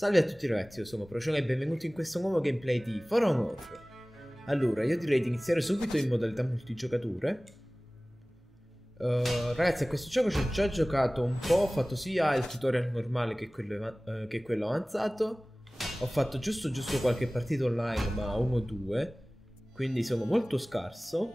Salve a tutti ragazzi, io sono Procione e benvenuti in questo nuovo gameplay di For Honor. Allora, io direi di iniziare subito in modalità multigiocatore. Uh, ragazzi, a questo gioco ci ho già giocato un po', ho fatto sia il tutorial normale che quello, uh, che quello avanzato. Ho fatto giusto giusto qualche partita online, ma uno o due, quindi sono molto scarso.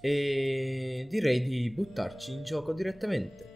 E direi di buttarci in gioco direttamente.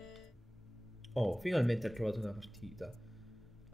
Oh, finalmente ho trovato una partita.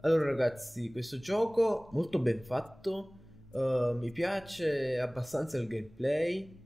Allora ragazzi, questo gioco molto ben fatto, uh, mi piace abbastanza il gameplay,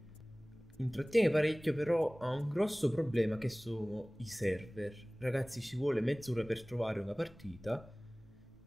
intrattiene parecchio però ha un grosso problema che sono i server. Ragazzi ci vuole mezz'ora per trovare una partita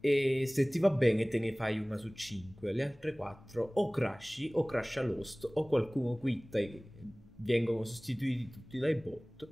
e se ti va bene te ne fai una su 5, le altre 4 o crashi o crasha Lost o qualcuno quitta e vengono sostituiti tutti dai bot.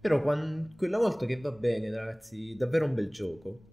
Però quando, quella volta che va bene ragazzi, davvero un bel gioco.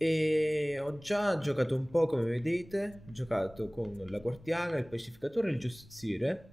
E ho già giocato un po' come vedete, ho giocato con la guardiana, il pacificatore e il giustiziere.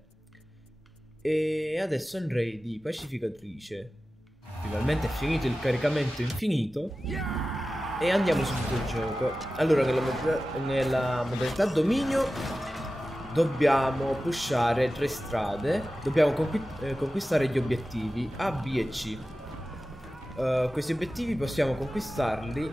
E adesso andrei di pacificatrice. Finalmente è finito il caricamento infinito. E andiamo subito al gioco. Allora, nella, mod nella modalità dominio dobbiamo pushare tre strade. Dobbiamo eh, conquistare gli obiettivi A, B e C. Uh, questi obiettivi possiamo conquistarli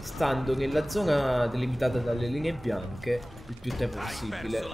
stando nella zona delimitata dalle linee bianche il più tempo possibile.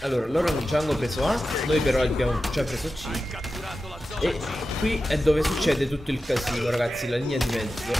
Allora, loro non ci hanno preso A, noi però abbiamo già preso C. E qui è dove succede tutto il casino, ragazzi, la linea di mezzo.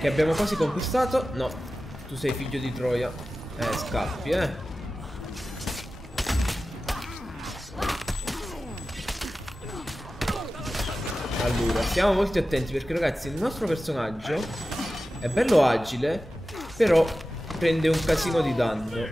Che abbiamo quasi conquistato. No, tu sei figlio di Troia. Eh, scappi, eh. Allora, stiamo molto attenti perché ragazzi il nostro personaggio è bello agile, però prende un casino di danno.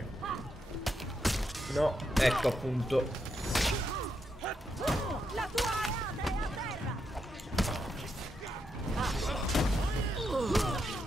No, ecco appunto.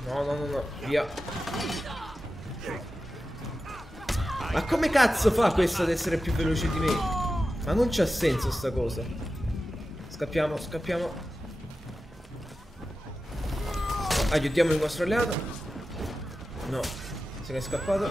No, no, no, no, via. Ma come cazzo fa questo ad essere più veloce di me? Ma non c'ha senso sta cosa. Scappiamo, scappiamo. Aiutiamo il nostro alleato. No, se ne è scappato.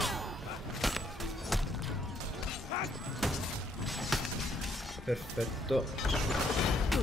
Perfetto.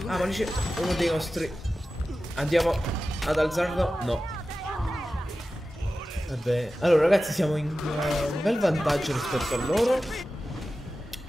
Ah, ma dice uno dei nostri. Andiamo ad alzarlo. No. Vabbè. Allora, ragazzi, siamo in uh, un bel vantaggio rispetto a loro.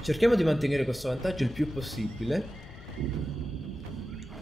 Cerchiamo di mantenere questo vantaggio il più possibile.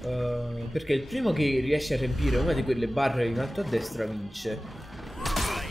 Uh, perché il primo che riesce a riempire una di quelle barre in alto a destra vince.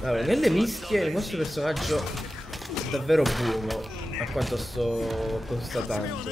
Allora, nelle mischie il nostro personaggio è davvero buono, a quanto sto constatando.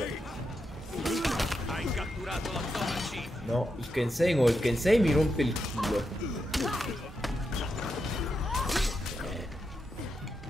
No, il Kensei no, il Kensei mi rompe il culo.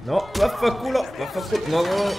No, vaffanculo, vaffanculo. No, no, no.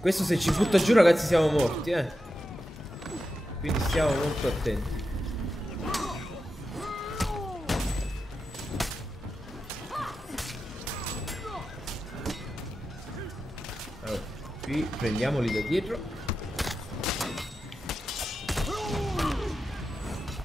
Questo se ci butta giù ragazzi siamo morti, eh. Quindi stiamo molto attenti. Allora, qui prendiamoli da dietro.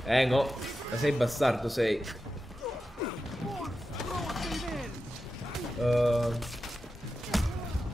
Eh ma sei bastardo sei. Uh...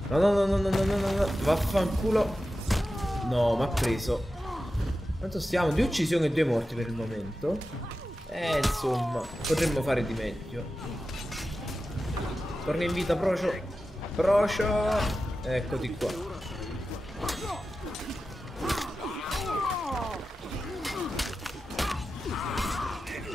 No, no, no, no, no, no, no, no, vaffanculo. No, mi ha preso. Quanto stiamo? Due uccisioni e due morti per il momento. Eh, insomma, potremmo fare di meglio. Torna in vita, Procio. Procio. Eccoti qua.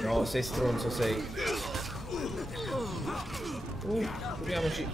No, sei stronzo, sei. Uh, curiamoci.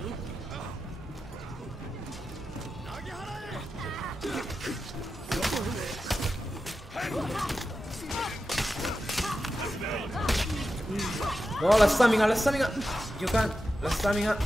No, la stamina, la stamina. Dio. La stamina.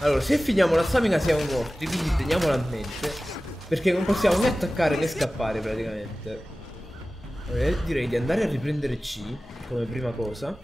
Allora, se finiamo la stamina siamo morti, quindi teniamola a mente. Perché non possiamo né attaccare né scappare praticamente. Allora, direi di andare a riprendere C come prima cosa.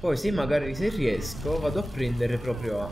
Poi se magari se riesco vado a prendere proprio A.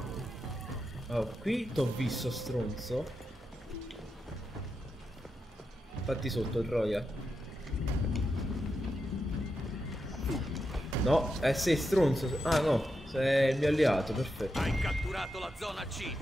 Oh, qui t'ho visto stronzo. Fatti sotto, Troia. No, eh sei stronzo. Ah no, sei il mio alleato, perfetto. Hai catturato la zona C.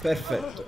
Perfetto.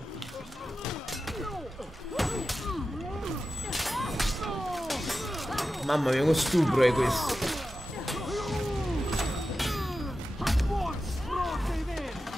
Mamma mia, uno stupro è questo.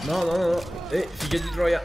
No, no, no, no. Eh, figlio di Troia.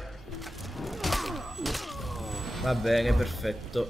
Va bene, perfetto.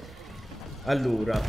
Allora.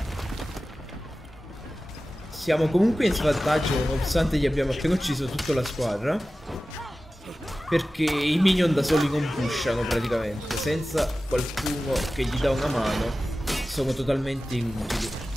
Siamo comunque in svantaggio nonostante gli abbiamo appena ucciso tutta la squadra. Perché i minion da soli non pushano praticamente. Senza qualcuno che gli dà una mano. Sono totalmente inutili.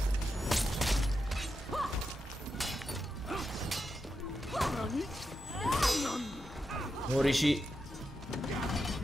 Morici.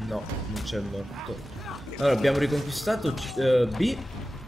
No, non c'è morto. Allora, abbiamo riconquistato uh, B.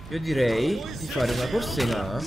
Io direi di fare una corsa in A.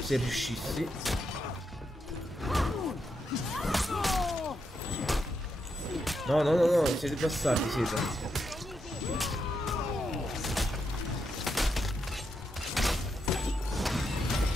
Se riuscissi. No, no, no, no, siete passati, siete.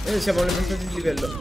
E noi siamo aumentati di livello.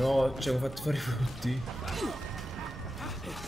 No, ci hanno fatto fare i frutti.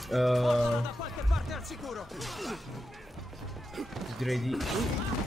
Uh, direi di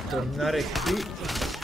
tornare qui.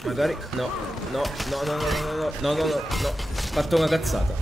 Magari. No, no, no, no, no, no, no, no, no, no, fatto una cazzata.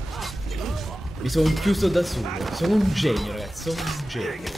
Mi sono chiuso da solo. Sono un genio, ragazzi. Sono un genio.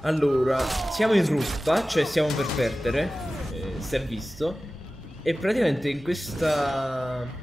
Allora, siamo in rotta, cioè siamo per perdere. Eh, si è visto. E praticamente in questa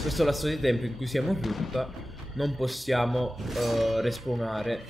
questo lasso di tempo in cui siamo rotta non possiamo uh, respawnare.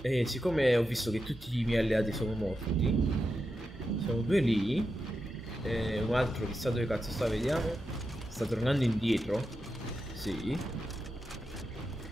E siccome ho visto che tutti i miei alleati sono morti sono due lì e un altro chissà dove cazzo sta vediamo. Sta tornando indietro sì.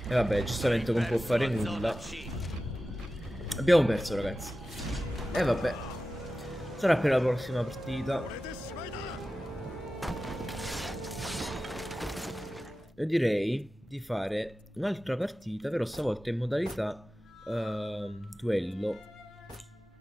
E vabbè giustamente non può fare nulla. Abbiamo perso ragazzi. E vabbè sarà per la prossima partita Io direi di fare un'altra partita, però stavolta in modalità uh, duello.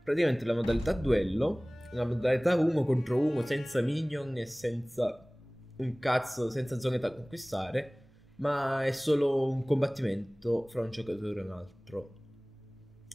Praticamente la modalità duello, una modalità 1 contro 1 senza minion e senza un cazzo, senza zone da conquistare, ma è solo un combattimento fra un giocatore e un altro.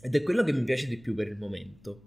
Ed è quello che mi piace di più per il momento.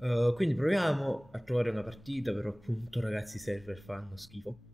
Uh, quindi proviamo a trovare una partita, però appunto ragazzi i server fanno schifo.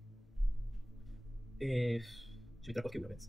E ci vedrà qualche una, penso.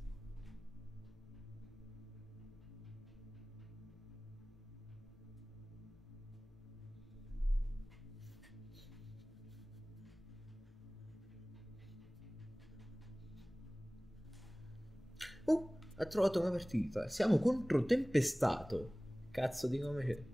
Oh, ha trovato una partita. Siamo contro Tempestato. Cazzo di nome.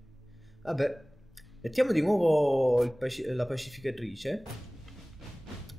Vabbè. Mettiamo di nuovo paci la pacificatrice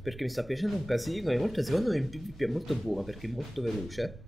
perché mi sta piacendo un casino. E molto, secondo me in PvP è molto buona perché è molto veloce.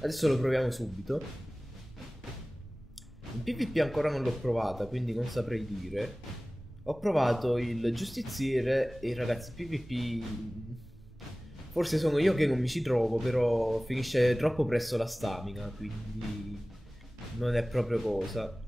Adesso lo proviamo subito. In PvP ancora non l'ho provata, quindi non saprei dire. Ho provato il giustiziere e ragazzi, PvP... Forse sono io che non mi ci trovo, però finisce troppo presto la stamina, quindi non è proprio cosa.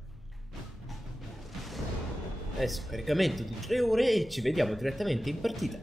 Adesso caricamento di 3 ore e ci vediamo direttamente in partita.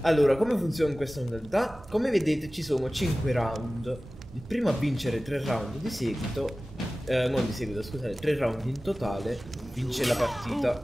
Allora, come funziona questa modalità? Come vedete ci sono 5 round. Il primo a vincere 3 round di seguito, eh, non di seguito, scusate, 3 round in totale, vince la partita.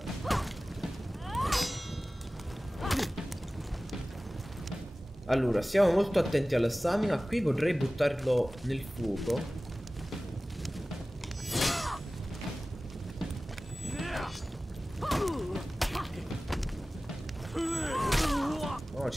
Allora, stiamo molto attenti alla stamina. Qui potrei buttarlo nel fuoco.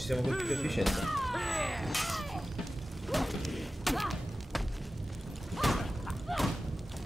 Ci siamo colpiti a vicenda.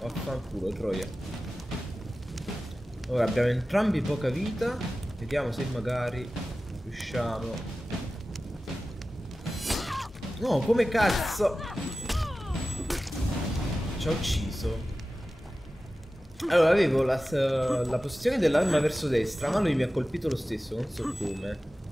Vaffanculo, troia. Ora abbiamo entrambi poca vita. Vediamo se magari riusciamo. No, come cazzo? Ci ha ucciso. Allora, avevo la, la posizione dell'arma verso destra, ma lui mi ha colpito lo stesso, non so come.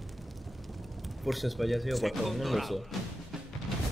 Forse ho sbagliato io qualcosa, non lo so.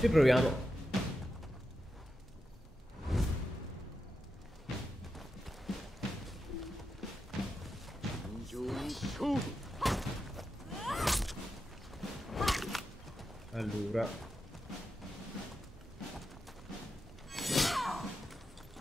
Riproviamo. Allora.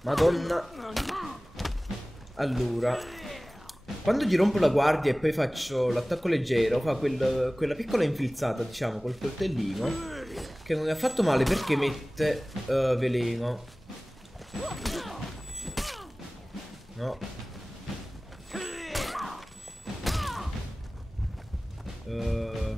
Madonna. Allora. Quando gli rompo la guardia e poi faccio l'attacco leggero, fa quel, quella piccola infilzata, diciamo, col coltellino, che non è affatto male perché mette uh, veleno. No. Uh,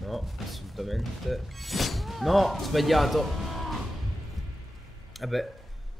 no, assolutamente. No, sbagliato. Vabbè.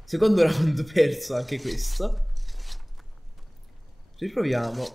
Secondo round perso anche questo. Riproviamo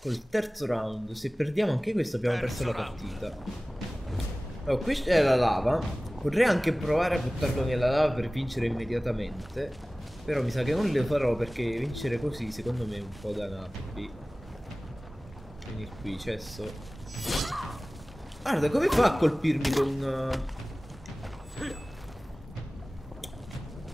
col terzo round. Se perdiamo anche questo abbiamo perso la partita. Allora, qui c'è la lava. Potrei anche provare a buttarlo nella lava per vincere immediatamente. Però mi sa che non le farò perché vincere così secondo me è un po' da nabbi. Vieni qui, cesso. Guarda, come fa a colpirmi con...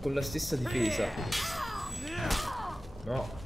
Con la stessa difesa? No.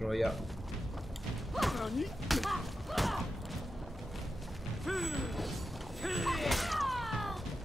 Troia.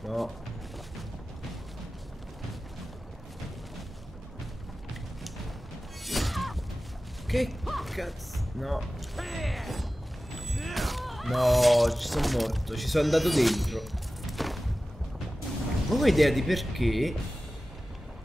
No. Che cazzo? No. No, ci sono morto. Ci sono andato dentro. Non ho idea di perché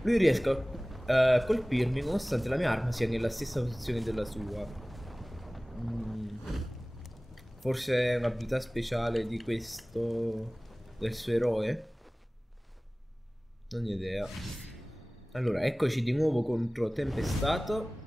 lui riesca a uh, colpirmi nonostante la mia arma sia nella stessa posizione della sua. Mm. Forse è un'abilità speciale di questo... del suo eroe? Non ho idea. Allora, eccoci di nuovo contro Tempestato.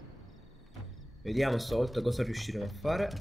Vediamo stavolta cosa riusciremo a fare.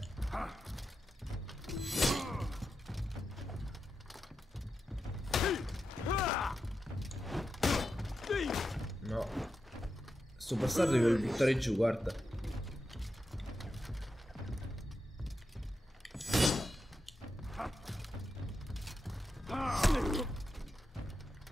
No. Sto bastardo devo buttare giù, guarda.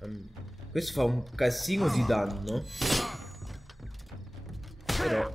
Um, questo fa un casino di danno. Però...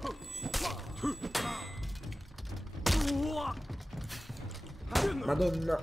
Madonna.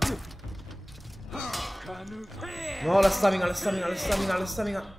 No, la stamina, la stamina, la stamina, la stamina.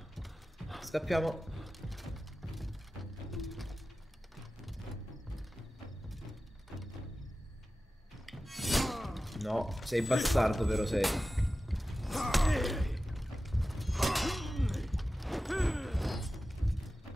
Scappiamo. No, sei bastardo però sei.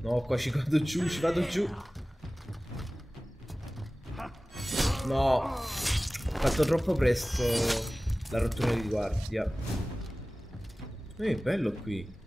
No, qua ci vado giù, ci vado giù. No, ho fatto troppo presto la rottura di guardia. Eh, bello qui.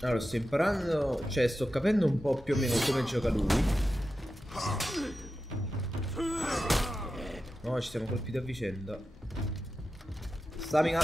Allora, sto imparando... Cioè, sto capendo un po' più o meno come gioca lui. No, ci siamo colpiti a vicenda. Stamina.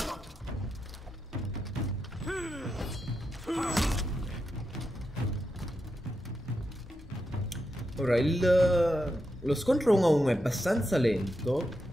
Ora, il... Lo scontro 1 a 1 è abbastanza lento.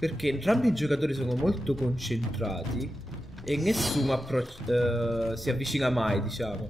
Perché entrambi i giocatori sono molto concentrati. E nessuno uh, si avvicina mai, diciamo.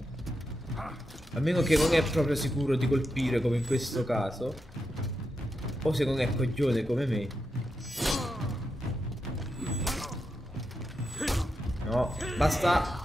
A meno che non è proprio sicuro di colpire come in questo caso. O se non è coglione come me. No, basta.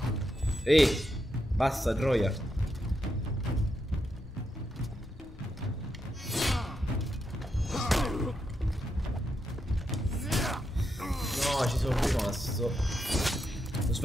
Ehi, basta Troia.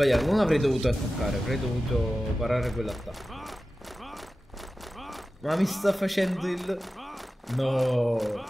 Sbagliato, non avrei dovuto attaccare, avrei dovuto parare quell'attacco. Ma mi sta facendo il... No.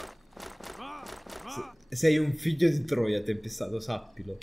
Sei un figlio di Troia, tempestato, sappilo.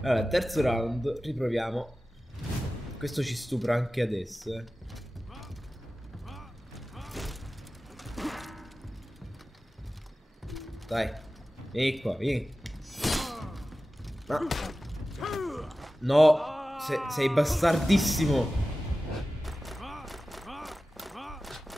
Allora, terzo round, riproviamo. Questo ci stupra anche adesso, eh. Dai, vieni qua, vieni. Ma... No, sei, sei bastardissimo.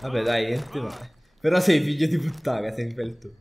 Vabbè, dai. Però sei figlio di puttana, sei in tu.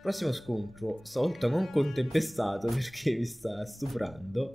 Prossimo scontro, stavolta non con Tempestato perché mi sta stuprando,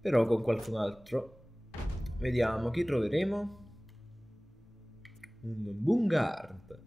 però con qualcun altro. Vediamo chi troveremo. Un Bungard.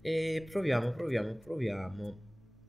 E proviamo, proviamo, proviamo.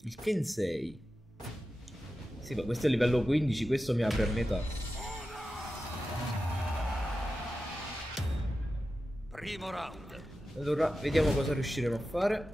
Il Kensei. Sì, ma questo è livello 15, questo mi apre a metà. Primo round. Allora, vediamo cosa riusciremo a fare.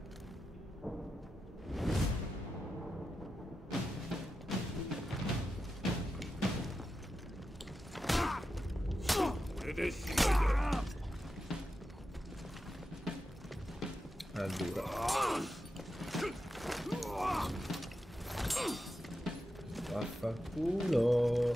Vaffanculo.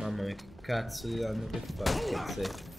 Mamma mia, che cazzo di danno che fa cazzetto.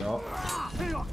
No.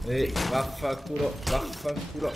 Ehi, vaffanculo, vaffanculo.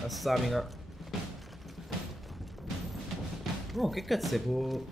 La stamina. Oh, che cazzo è? Può...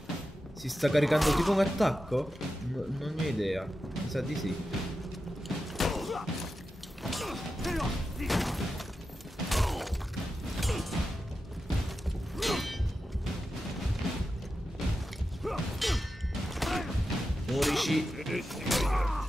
Si sta caricando tipo un attacco? No, non ho idea. Mi sa di sì.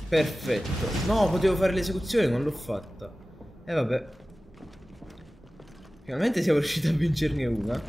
Perfetto. No, potevo fare l'esecuzione, non l'ho fatta. E eh, vabbè. Finalmente siamo riusciti a vincerne una.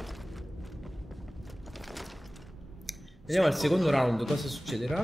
Vediamo al secondo round cosa succederà.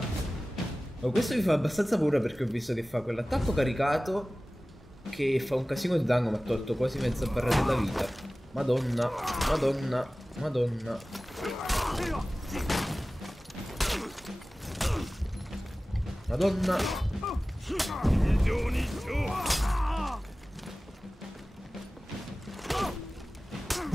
Oh, questo mi fa abbastanza paura perché ho visto che fa quell'attacco caricato che fa un casino di danno, ma ha tolto quasi mezza barra della vita. Madonna, madonna, madonna. Madonna.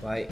Vai.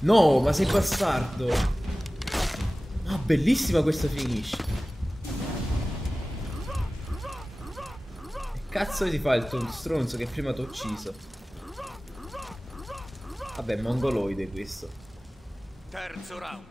No, ma sei bastardo. Bellissima questa finish. Che cazzo ti fa il tuo stronzo che prima ti ho ucciso? Vabbè, mongoloide questo. Terzo round.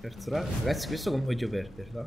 Terzo round? Ragazzi, questo non voglio perderla.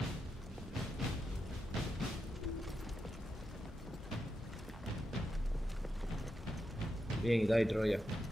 Vieni, dai, Troia.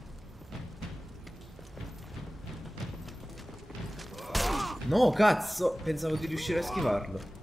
No, cazzo! Pensavo di riuscire a schivarlo.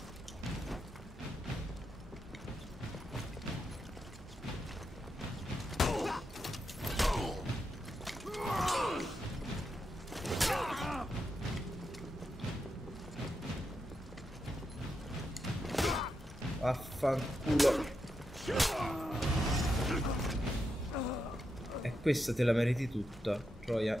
Questa te la meriti tutta, Troia.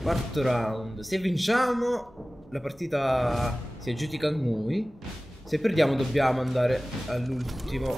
Quarto round. Se vinciamo, la partita si aggiudica a noi. Se perdiamo dobbiamo andare all'ultimo.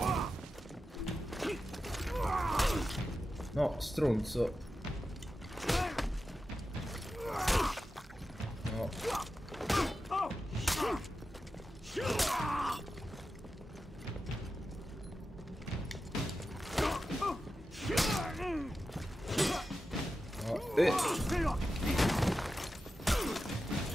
No, stronzo.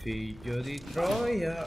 Figlio di Troia.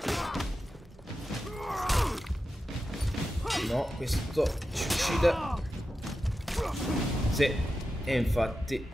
No, questo ci uccide. Sì, e infatti.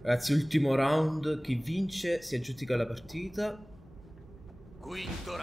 Ragazzi, ultimo round. Chi vince si aggiudica la partita.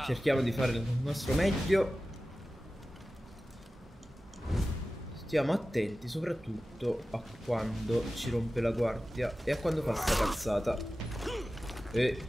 Cerchiamo di fare il nostro meglio. Stiamo attenti soprattutto a quando ci rompe la guardia e a quando fa sta cazzata. E...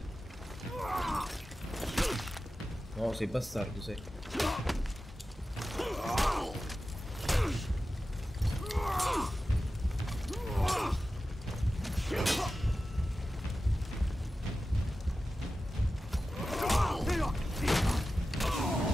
No, sei bastardo, sei.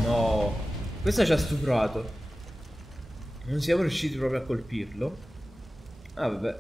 No, questa ci ha stuprato. Non siamo riusciti proprio a colpirlo. Ah, vabbè.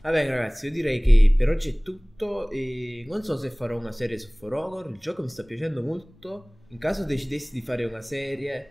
Vabbè ragazzi, io direi che per oggi è tutto e non so se farò una serie su For Honor, il gioco mi sta piacendo molto. In caso decidessi di fare una serie,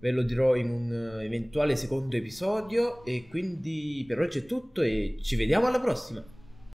ve lo dirò in un eventuale secondo episodio e quindi per oggi è tutto e ci vediamo alla prossima.